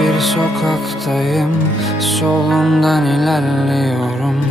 Bir sokaktayım Solundan ilerliyorum.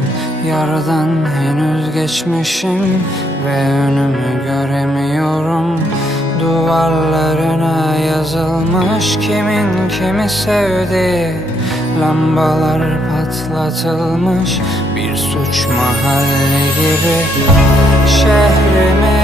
Yardan henüz geçmişim Ve önümü göremiyorum. Duvarlarına yazılmış kimin kimi sevdi Lambalar patlatılmış bir suç mahalli gibi. Şehrime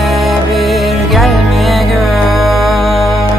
bir gelmeye gör.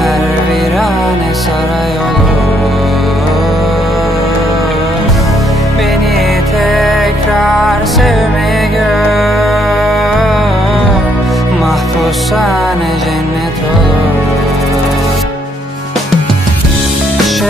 Her virane saray olur. Beni tekrar sevmeye gör. Mahpushane cennet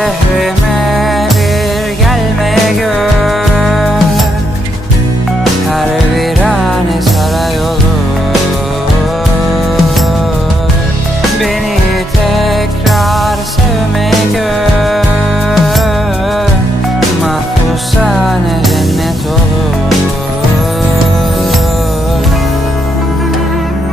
Şehrime bir gelmeye gör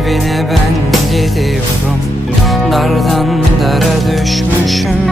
Dibine ben gidiyorum. Dardan dara düşmüşüm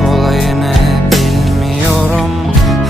Kolayını bilmiyorum.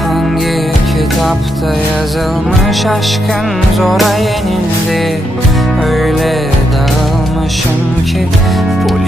Hangi kitapta yazılmış Aşkın zora yenildi? Öyle dağılmışım ki Polis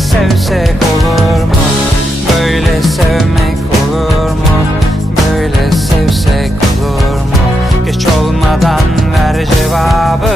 sevsek olur mu? Böyle sevmek olur mu? Böyle sevsek olur mu? Geç olmadan ver cevabı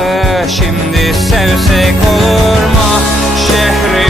Şimdi sevsek olur mu? Şehri